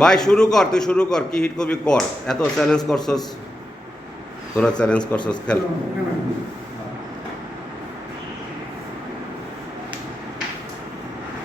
ভাই, শুরু কর, তুই শুরু কর, কি হিট করবি কর। এত চ্যালেঞ্জ করছস। তোরা চ্যালেঞ্জ করছস, খেল।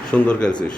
সুন্দর খেলছিস।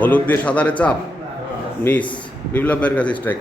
হলুদ দিয়ে সাদারে চাপ। মিস, বিপ্লবের কাছে স্ট্রাইক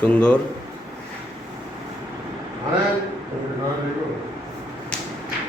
সুন্দর। আরে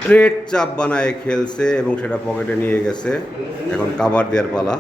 রেড চাপ বানায় খেলছে এবং সেটা পকেটে নিয়ে গেছে। এখন কাবার দেওয়ার পালা।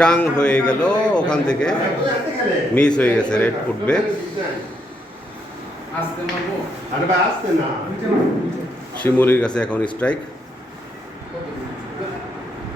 টাং হয়ে গেল ওখান থেকে। মিস হয়ে গেছে রেড ফুটবে। আরে ভাই আসতে না। শিমুলের কাছে এখন স্ট্রাইক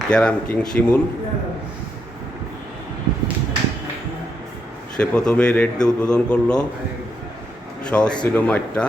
ক্যারাম কিং শিমুল। সে প্রথমে রেড দিয়ে উদ্বোধন করল। সহজ ছিল মাঠটা।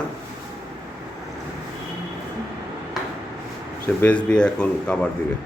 সে বেস দিয়ে এখন কাবার দিবে।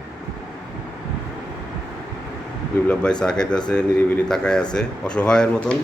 বিপ্লব ভাই চা খাইতে আছে নিরিবিলি তাকায় আছে। অসহায়ের মতন।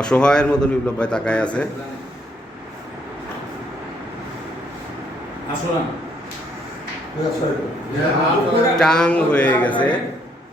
অসহায়ের মতন বিপ্লব ভাই তাকায় আছে। টাং হয়ে গেছে।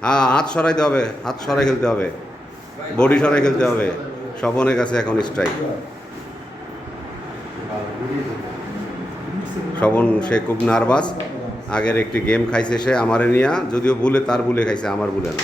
হ্যাঁ হাত সরাইতে হবে হাত সরাই খেলতে হবে। বডি সরাই খেলতে হবে। স্বপনের কাছে এখন স্ট্রাইক স্বপন সে খুব নার্ভাস আগের একটি গেম খাইছে সে আমারে নিয়া। যদিও ভুলে তার ভুলে খাইছে আমার ভুলে না।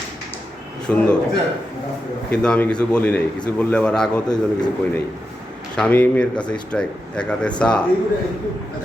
সুন্দর। কিন্তু আমি কিছু বলি নাই। কিছু বললে আবার রাগ হতো এই জন্য কিছু কই নাই। শামিমের কাছে স্ট্রাইক এক হাতে চা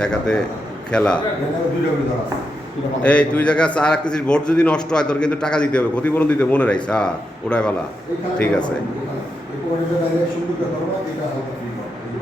এক হাতে খেলা। এই তুই জায়গায় চা রাখতেছিস ভোট যদি নষ্ট হয় তোর কিন্তু টাকা দিতে হবে ক্ষতিপূরণ দিতে মনে রাখিস চা ওটাই ভালা ঠিক আছে।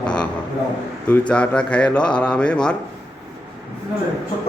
হ্যাঁ হ্যাঁ। তুই চাটা খাইয়ে ল আরামে মার। ছোট্ট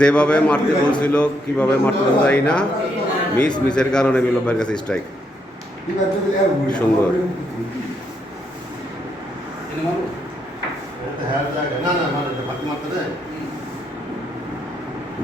যেভাবে মারতে বলছিল, কীভাবে মারতে জানি না। মিস, মিসের কারণে বিলম্বের কাছে স্ট্রাইক সুন্দর।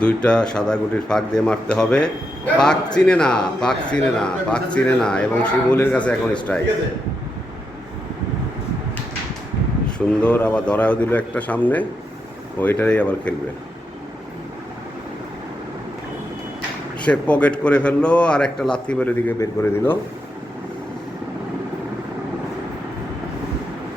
দুইটা সাদা গুটির ফাঁক দিয়ে মারতে হবে। পাক চিনে না পাক চিনে না পাক চিনে না, এবং শিমুলের কাছে এখন স্ট্রাইক সুন্দর আবার ধরাও দিল একটা সামনে ও এটারই আবার খেলবে। সে পকেট করে ফেলল আর একটা লাথি মেরে দিকে বের করে দিল।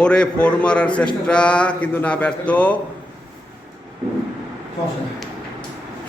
ওরে ফোর মারার চেষ্টা কিন্তু না ব্যর্থ।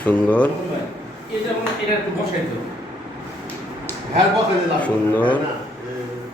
সুন্দর। হ্যাঁ বসে দিলাম সুন্দর।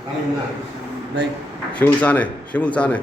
আমি না শিমুল চানে শিমুল চানে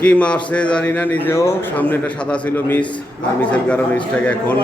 কি মারছে জানি না নিজেও। সামনেটা সাদা ছিল মিস আর মিসের কারণে স্ট্রাইক এখন।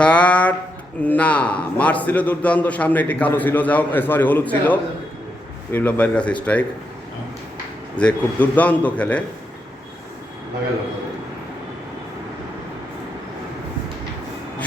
থার্ড না, মার্চ ছিল দুর্দান্ত, সামনে একটি কালো ছিল যাও সরি হলুদ ছিল। বিপ্লব ভাইয়ের কাছে স্ট্রাইক যে খুব দুর্দান্ত খেলে।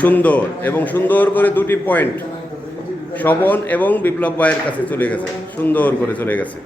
সুন্দর, এবং সুন্দর করে দুটি পয়েন্ট শবন এবং বিপ্লব ভাইয়ের কাছে চলে গেছে। সুন্দর করে চলে গেছে।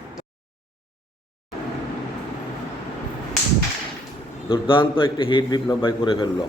দুর্দান্ত একটি হিট বিপ্লব ভাই করে ফেলল।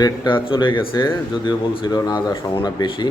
রেটটা চলে গেছে, যদিও বলছিল না যা সম্ভাবনা বেশি।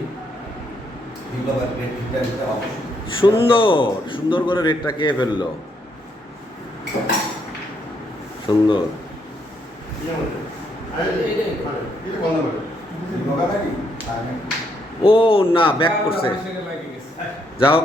সুন্দর সুন্দর করে রেটটা কে ফেলল। সুন্দর। ও না ব্যাক করছে। যাও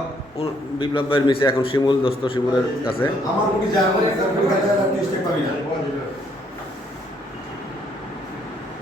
বিপ্লব ভাইয়ের মিশে এখন শিমুল, দোস্ত শিমুলের কাছে আমার মুখে যা বলে তার মুখে কাছে আর টেস্টে পাবি না যার না যায় এই ব্যবস্থা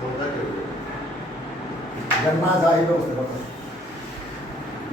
করতে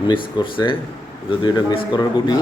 মিস করছে যদি এটা মিস করার গুটি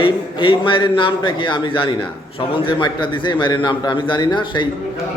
এই এই মায়ের নামটা কি আমি জানি না। স্বপন যে মাইটটা দিছে, এই মায়ের নামটা আমি জানি না। সেই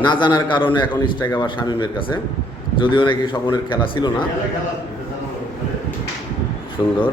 না জানার কারণে এখন স্ট্রাইক আবার শামীমের কাছে। যদিও নাকি স্বপনের খেলা ছিল না। সুন্দর।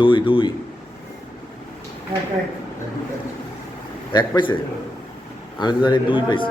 দুই দুই। এক পাইছে? আমি তো জানি দুই পাইছি।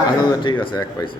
আচ্ছা আচ্ছা, ঠিক আছে এক পাইছে।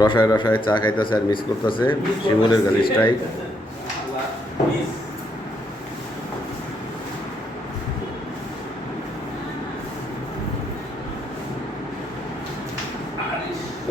রসায় রসায় চা খাইতেছে আর মিস করতেছে। শিমুলের কাছে স্ট্রাইক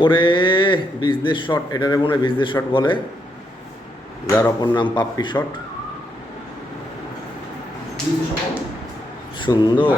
ওরে বিজনেস শট এটারে মনে হয় বিজনেস শট বলে। যার অপর নাম পাপ্পি শট সুন্দর।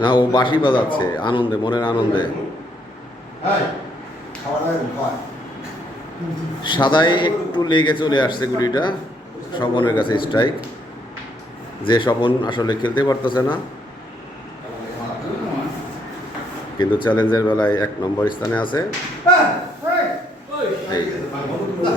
না, ও বাঁশি বাজাচ্ছে, আনন্দে, মনের আনন্দে। সাদায় একটু লেগে চলে আসছে গুলিটা। স্বপনের কাছে স্ট্রাইক যে স্বপন আসলে খেলতে পারতেছে না। কিন্তু চ্যালেঞ্জের বেলায় এক নম্বর স্থানে আছে।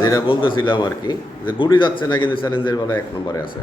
যেটা বলতেছিলাম আর কি, যে গুড়ি যাচ্ছে না কিন্তু চ্যালেঞ্জের বেলায় এক নম্বরে আছে।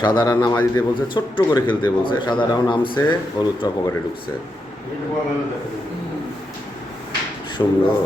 সাদারা নামা দিতে বলছে, ছোট্ট করে খেলতে বলছে। সাদারাও নামছে, হলুদটা পকেটে ঢুকছে। সুন্দর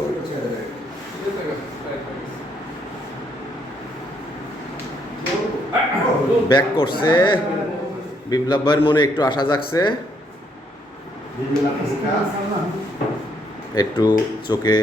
ব্যাক করছে। বিপ্লব ভাইয়ের মনে একটু আশা জাগছে। একটু চোখে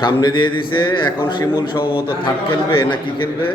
সামনে দিয়ে দিছে। এখন শিমুল সম্ভবত থার্ড খেলবে না কি খেলবে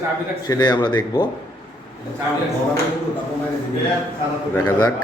সেটাই আমরা দেখব। দেখা যাক।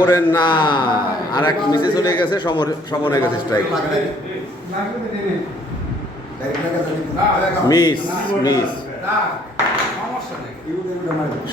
ওরে না আর এক মিসে চলে গেছে, সমর গেছে স্ট্রাইক মিস মিস।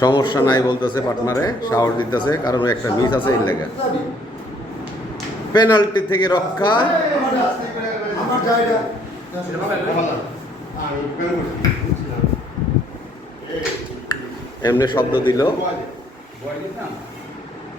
সমস্যা নাই বলতেছে পার্টনারে সাহস দিতেছে, কারণ একটা মিস আছে এর লেগে। পেনাল্টি থেকে রক্ষা। এমনি শব্দ দিল।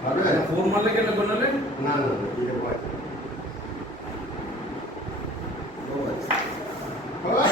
বয় ফোন মারলে কেন বললে না না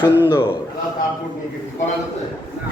সুন্দর।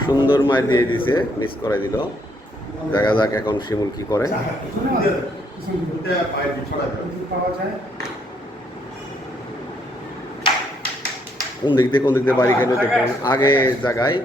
সুন্দর মার দিয়ে দিছে মিস করে দিল। দেখা যাক এখন শিমুল কি করে। যায় কোন দিক দিয়ে কোন দিক দিয়ে বাড়ি খেলে দেখুন। আগে জায়গায়।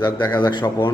যাক দেখা যাক স্বপন।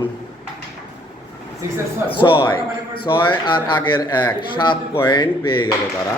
ছয়। ছয় আর আগের এক সাত পয়েন্ট পেয়ে গেল তারা।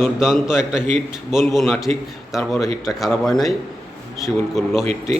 দুর্দান্ত একটা হিট বলব না ঠিক তারপরে হিটটা খারাপ হয় নাই। শিবুল করল হিটটি।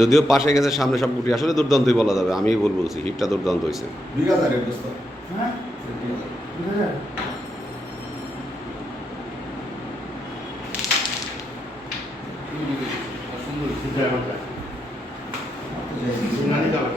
যদিও পাশে গেছে সামনে সব গুটি আসলে দুর্দান্তই বলা যাবে আমি বলব হিটটা দুর্দান্ত হয়েছে হ্যাঁ বুঝা যায় সুন্দর সিধা আমার নানি যাবে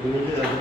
দুমিনিটে যাবে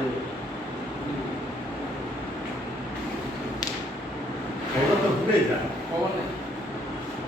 ওটা তো ভুলে যায় খবর নেই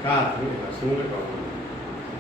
কাজ শুনলে কখন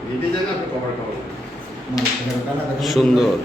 নিজে জানে আপনি কভার কভার সুন্দর।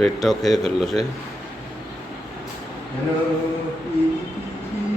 রেডটাও খেয়ে ফেলল সে।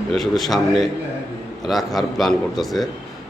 এটা শুধু সামনে রাখার প্ল্যান করতেছে,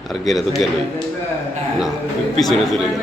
আর গেলে তো গেলই। না, পিছনে চলে গেল।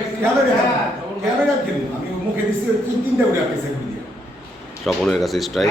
স্বপনের কাছে স্ট্রাইক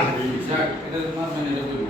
যাক এটা মারবেন এটা করব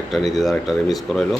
একটা নিতে আর একটা রেমিস করাইলো।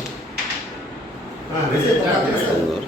হ্যাঁ সুন্দর।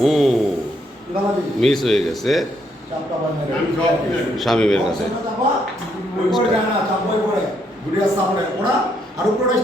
হুম মিস হয়ে গেছে। শামীমের কাছে। আর উপরে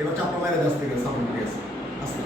এবার চাপটা যাচ্ছে সামনে গেছে আস্তে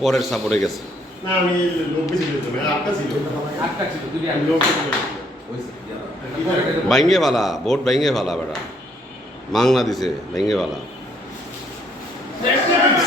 পরের সাপোর্টে গেছে। না আমি আটটা ছিল। আটটা ছিল। বাইঙ্গে ভালা বোট বাইঙ্গে ভালা বেটা। মাংনা দিছে বাইঙ্গে ভালা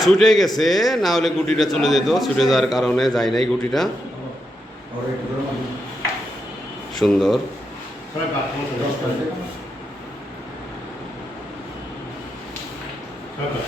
ছুটে গেছে না হলে গুটিটা চলে যেত। ছুটে যাওয়ার কারণে যায় নাই গুটিটা। সুন্দর সমস্যা নেই। ছয় পাঁচ। কি বল?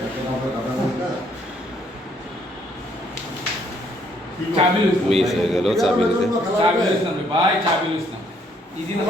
চাবি লইছিলাম মিস হয়ে গেল চাবি নিতে ভাই চাবি ইজি না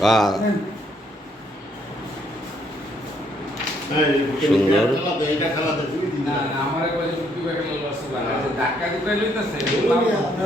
বাহ সুন্দর।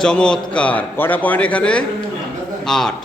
চমৎকার। কয়টা পয়েন্ট এখানে? আট।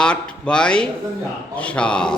আট বাই সাত।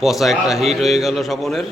পচা একটা হিট হয়ে গেল স্বপনের।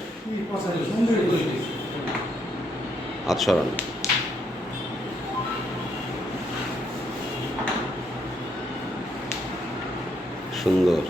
আচ্ছা সুন্দর।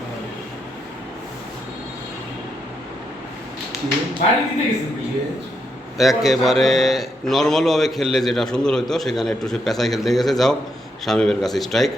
একেবারে নর্মালভাবে খেললে যেটা সুন্দর হইতো, সেখানে একটু সে পেঁচায় খেলতে গেছে। যাও, শামিমের কাছে স্ট্রাইক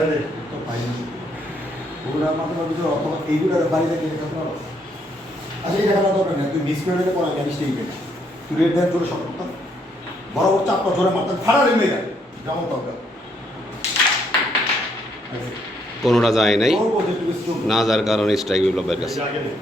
খেলা দে। ওগুলা মাত্র ভিতরে অথবা পারো আচ্ছা এই দরকার নেই। তুই মিস করে পরে জানিস ঠিক আছে তুই রেড দেন জোরে শট করতাম। বরাবর চাপটা জোরে মারতাম। ফাড়া রেমে যায় যেমন দরকার। কোনোটা যায় নাই। না যার কারণে স্ট্রাইক বিপ্লবের কাছে নে।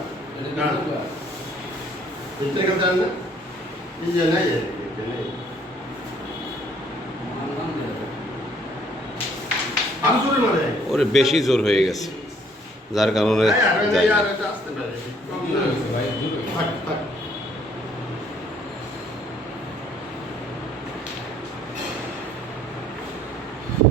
আছে। না, নাই। আরও জোরে মারে। ওরে বেশি জোর হয়ে গেছে যার কারণে।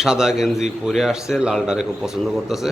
সাদা গেঞ্জি পরে আসছে লালটারে খুব পছন্দ করতেছে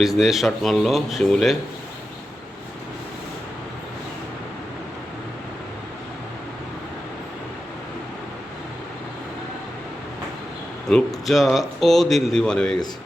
বিজনেস শট মারলো শিমুলে। রুক যা ও দিল দিওয়ানে হয়ে গেছে।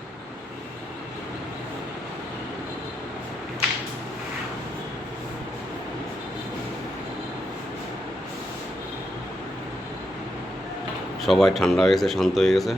সবাই ঠান্ডা হয়ে গেছে, শান্ত হয়ে গেছে।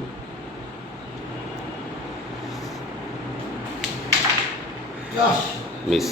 মিস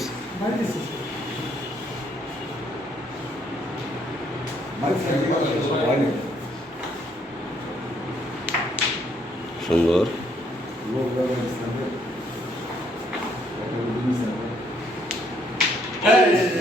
সুন্দর।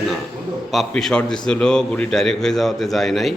না। পাপ্পি শট দিছিল গুড়ি ডাইরেক্ট হয়ে যাওয়াতে যায় নাই।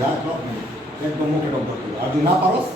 যা একদম মুখে আর যদি না পারস?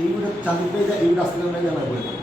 এইগুলো চালু পেয়ে যায় এইগুলো আসতে গেলে আমার বলে দেবে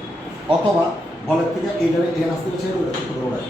অথবা বলের থেকে এইটা এই আসতে ছেড়ে ওইটা ছোট করে ওড়াই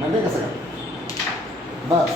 মানে গা বাস।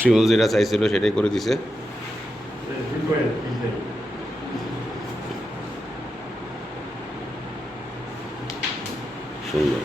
শিমুল যেটা চাইছিল সেটাই করে দিছে। এই এই। সুন্দর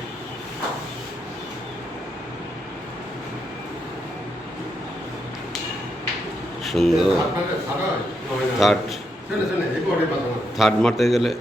সুন্দর থার্ড মারে, থার্ড হয়? নয় না। থার্ড শোনে, শোনে, এই বড়ই পাতা না। থার্ড মারতে গেলে?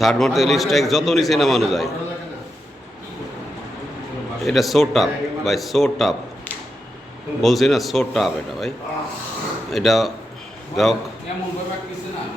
থার্ড মারতে গেলে স্ট্রাইক যত নিচে নামানো যায়? এটা সো টাপ ভাই সো টাপ বলছি না সো টাপ এটা, ভাই। এটা যাও না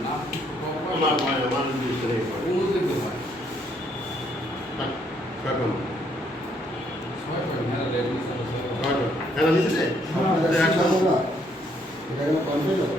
না আমার ভয়, আমার জিনিস নেই ভয়। কোনো দেখতে হয় থাক, কাকুন। ছয় ভাই মেরা রেডি স্যার কাকুন। হ্যাঁ, নিচে দে। দে, একটা। এটা গেলে পয়েন্ট পেয়ে যাবে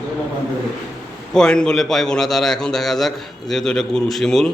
এটা পয়েন্ট পেয়ে যাবে পয়েন্ট বলে পাইবো না তারা এখন দেখা যাক যেহেতু এটা গুরু শিমুল।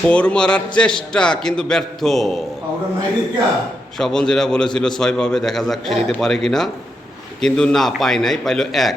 ফোর মারার চেষ্টা কিন্তু ব্যর্থ। স্বপন যেটা বলেছিল ছয় ভাবে দেখা যাক সে নিতে পারে কিনা। কিন্তু না পাই নাই পাইলো এক।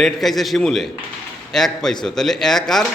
রেড খাইছে শিমুলে। এক পাইছো তাহলে এক আর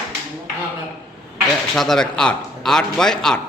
সাত আর এক আট। আট বাই আট।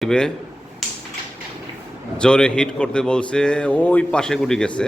দিবে। জোরে হিট করতে বলছে, ওই পাশে গুটি গেছে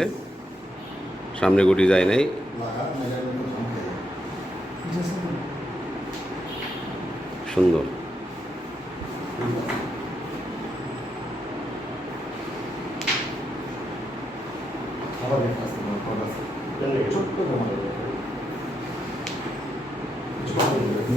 সামনে গুটি যায় নাই। সুন্দর?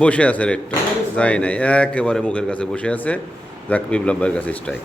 বসে আছে রেটটা, যায় নাই, একেবারে মুখের কাছে বসে আছে যাক, বিপ্লব কাছে স্ট্রাইক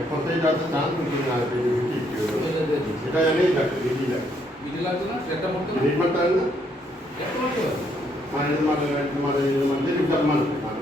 এখন তো এটা হচ্ছে চাঁদ কিন্তু না, এটা কি কি হলো? এটা এনেই লাগবে, এটাই লাগবে। মিডিল লাগছে না একটা মরতে না নির্মাণ করেন না? একটা মরতে হবে মানে মানে মানে মানে যেরকম মানে মানে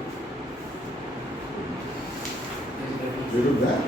বিরুদ্ধ দেয়?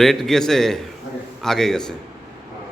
রেড গেছে আগে। আগে গেছে হ্যাঁ।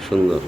সুন্দর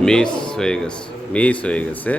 মিস হয়ে গেছে মিস হয়ে গেছে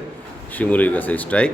শিমুলির কাছে স্ট্রাইক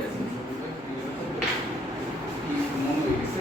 মন হয়ে গেছে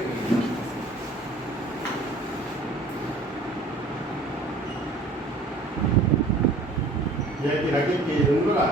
ইয়া কি রাখে কি রুমরা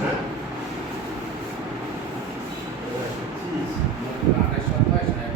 হ্যাঁ আঠাশ সাতাশ এক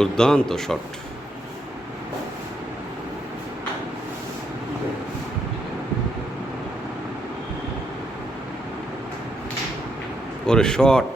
দুর্দান্ত শট। ওরে shot.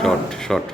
Shot shot.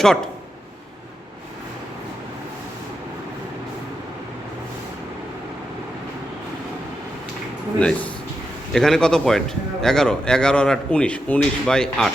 Shot. Nice এখানে কত পয়েন্ট এগারো। এগারো আর আট, উনিশ। উনিশ বাই আট।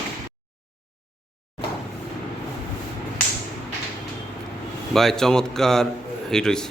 বাই, চমৎকার। হিট হয়েছে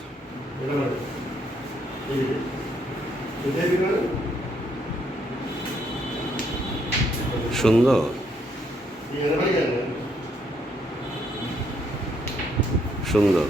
সুন্দর। সুন্দর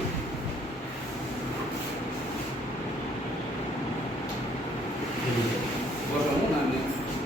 বসাবো না আমি না শুনে মাথা দিয়ে জানেন না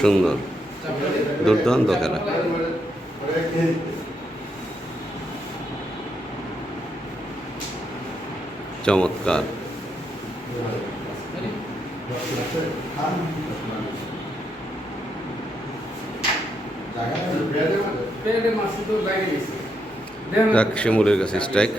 সুন্দর। দুর্দান্ত খেলা। চমৎকার শিমুলের কাছে স্ট্রাইক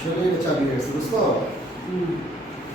শরীরে চালিয়ে গেছে। গেছে, বুঝছ?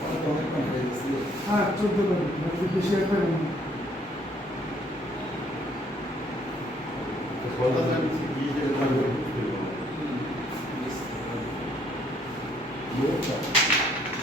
অনেক অনেক কম হয়ে গেছে। হ্যাঁ চোদ্দ করে বেশি একটা নেই।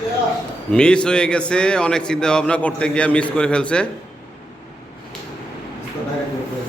এ আশা। মিস হয়ে গেছে অনেক চিন্তা ভাবনা করতে গিয়ে মিস করে ফেলছে।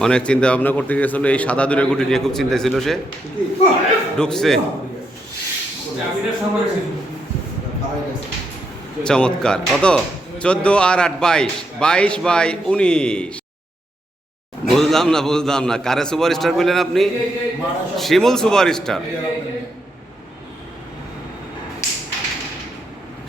অনেক চিন্তা ভাবনা করতে গিয়েছিল এই সাদা দূরে গুটি নিয়ে খুব চিন্তা ছিল সে ঢুকছে চাবিটা সময় গেছে দাঁড়ায় গেছে। চমৎকার। কত? চোদ্দ আর আট, বাইশ। বাইশ বাই উনিশ। বুঝলাম না বুঝলাম না। কারে সুপার স্টার বললেন আপনি? শিমুল সুপার স্টার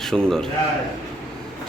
সুন্দর।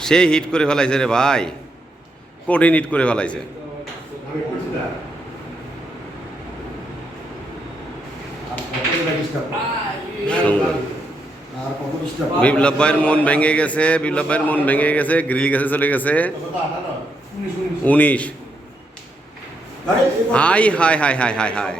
সেই হিট করে ফেলাইছে রে ভাই। কঠিন হিট করে ফেলাইছে। সুন্দর। বিপ্লব ভাইয়ের মন ভেঙে গেছে বিপ্লব ভাইয়ের মন ভেঙে গেছে গ্রিল গেছে, চলে গেছে। উনিশ। হাই হাই হাই হাই হাই হাই।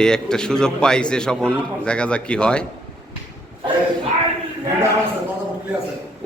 এই একটা সুযোগ পাইছে স্বপন, দেখা যাক কি হয়।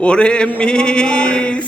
ওরে মিস।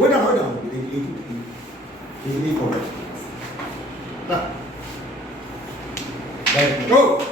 ওইটা ওইটা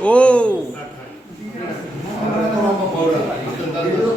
ও এই ধরুন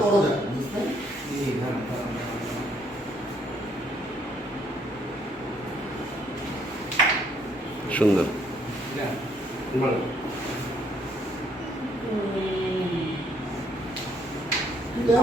সুন্দর।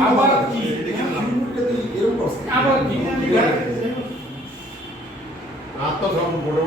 আবার কি? এরকম আবার কি? তো সব বড়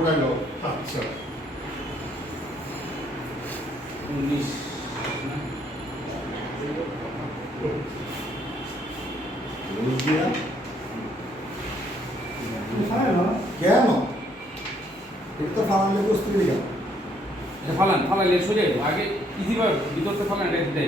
আচ্ছা। উনিশ। দিয়া কেন? এটা তো ফালালে তো ফালান ফালাইলে সোজা যাব। আগে ইজি বার ভিতরতে ফালান এটা দিতে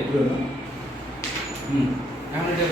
হুম এখন এটা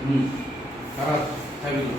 হুম খারাপ খাইবি তো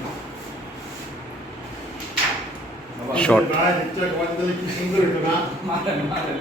বাবা, Short. ভাই, ইচ্ছা করে দিলে কি সুন্দর হতো না? মারেন মারেন এই গেলো গা। হাত মারেন হাত যখন মারেন কমাই টিকে না আসতে মামা মারা যাবে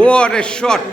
ও রে শট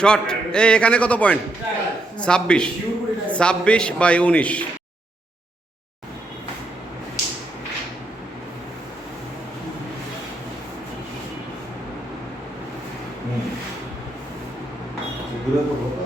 শট এই এখানে কত পয়েন্ট ছাব্বিশ। ছাব্বিশ বাই উনিশ। হুম সেগুলো তো হতো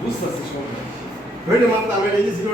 বুঝতেছি সব হইলে মাত্র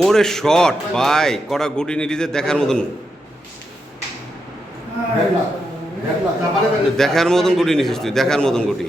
ওরে শট, ভাই কটা গুটি নিটিতে দেখার মতন। দেখার মতন গুটি নিছিস তুই, দেখার মতন গুটি।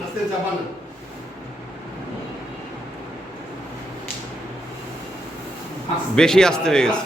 বেশি আসতে হয়ে গেছে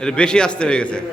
এটা বেশি আসতে হয়ে গেছে আরে।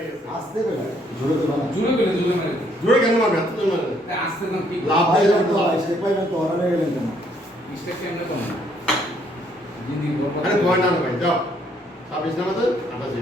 ছাব্বিশ নামাতে, আঠাশে।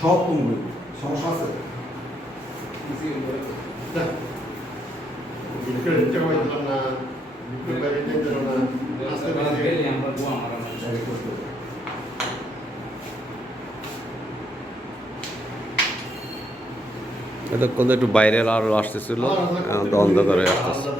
সব কমবে সমস্যা আছে। এতক্ষণ একটু বাইরে আরও আসতেছিল অন্ধকারে আসতেছে।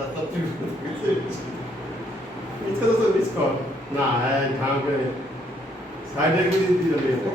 না,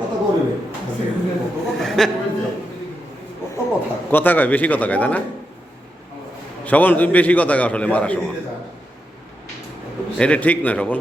কথা বলবে কত কথা কথা কয় বেশি কথা কয় তাই না? শবন তুমি বেশি কথা কয় আসলে মারা সময়। এটা ঠিক না শবন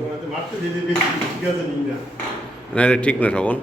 না। এটা ঠিক না শবন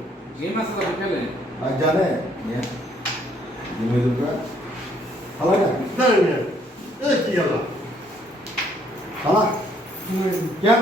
কেন?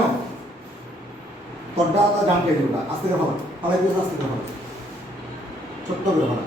তোরটা তো জাম খেয়ে দিবা আস্তে করে ভালো ফালাই দিয়ে আস্তে করে ছোট্ট করে ভালো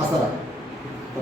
আস্তে রাখ।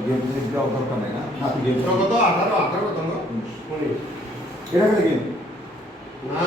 গেম প্লে দরকার নেই না? না তুই গেম কত? আঠারো, আঠারো কত? এটা গেলে গেম না,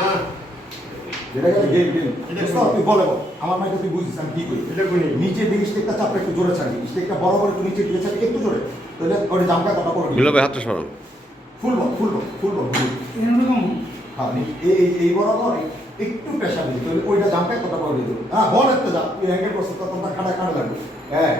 এটা গেলে গেম গেম তুই বলে আমার মাইকে তুই বুঝিস আমি কি করি? এটা কোনি? নিচে দিকে স্টেকটা চাপটা একটু জোরে ছাড়ি স্টেকটা বড় করে একটু নিচে একটু জোরে। তাহলে ওর জামটা কটা করে হাতটা সরান ফুল বল ফুল বল ফুল বল ফুল এরকম? হ্যাঁ এই এই বরাবর একটু প্রেশার দিত ওইটা জাম্পটা কত করে দিত হ্যাঁ বল একটা জাম্প তুই হ্যাঙ্গের করছ তত তোমার খাটা কাটা লাগবে হ্যাঁ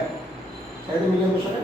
সাইডে মিডিয়াম প্রেশারে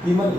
কি মানে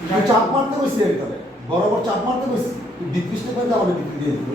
তুই চাপ মারতে বসি আর তবে বরাবর চাপ মারতে বসি তুই বিকৃষ্ট করে যাওয়ার বিক্রি দিয়ে দিবি।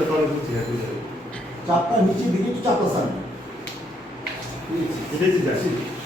তখন হ্যাঁ চাপটা নিচে দিকে তুই চাপটা সার এটাই চিন্তা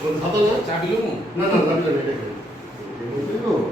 ও হাতো না চাবি লোক না না যাবি না এটা করে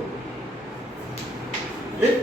এই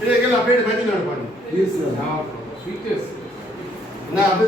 এটা গেলে আপনি এটা ভাজি না পানি ফিটনেস না আপনি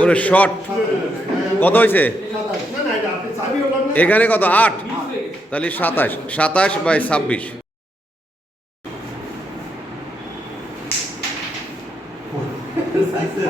ওরে শট। কত হয়েছে এখানে কত? আট। তাহলে সাতাশ। সাতাশ বাই ছাব্বিশ।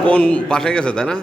কোন পাশে গেছে, তাই না?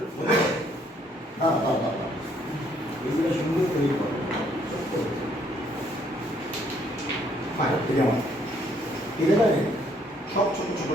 সব ছোট ছোট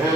হ্যাঁ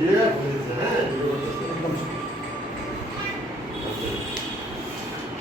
ইয়ে বলেছে হ্যাঁ এগুলো। একদম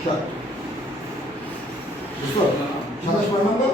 শট বুঝছ সাতাশ পয়েন্ট নম্বর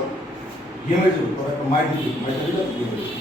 গেম হয়েছিল তোর একটা মাইট দিবি মাইট দিলে গেম হয়েছিল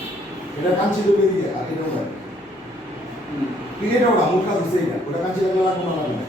এটা কাঞ্চি দেবে এদিকে আর এটা নয় এটা ওটা মুখ কাজ দিছে এটা ওটা কাঞ্চি লাগলে লাগবে না লাগবে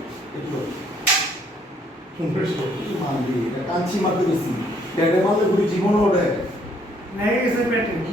এটা কাঞ্চি মারতে বেশি প্যাডে মারলে পুরো জীবনও গেছে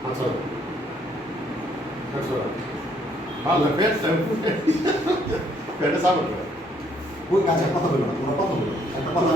আচ্ছা, করে। কথা বলব না তোমরা কথা বলো একটা কথা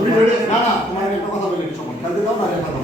না না তোমার একটা কথা বলি সময় খেলতে দাও না কথা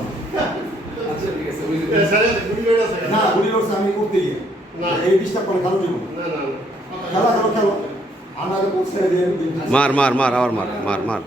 আচ্ছা ঠিক আছে করে। না গুলি করছে আমি করতে গিয়ে না। এই ডিস্টার্ব করে খেলো দিব না, না, না। খেলা খেলো খেলো মার মার মার আবার মার মার মার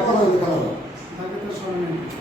কথা বলতে খেলা দাও তাকে তো স্মরণ নেই খেলো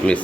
মিস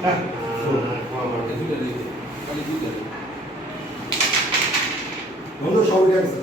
হ্যাঁ, আমার। দুইটা দিবে খালি দুইটা দিবে বন্ধু সব উঠে গেছে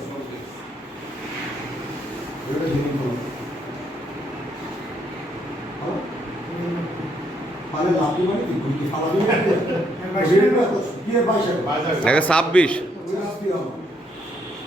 ওইটা জিনিস হলো ভালো? মানে লাভি মানে কি গুলি ফালাবি কি এর বাইশে দেখে ছাব্বিশ।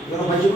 যারা বাইশে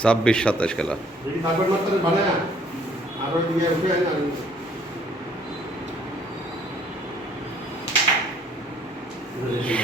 ছাব্বিশ সাতাশ খেলা।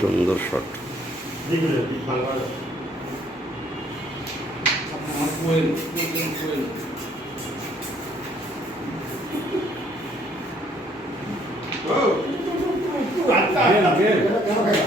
সুন্দর শট?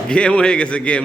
গেম হয়ে গেছে গেম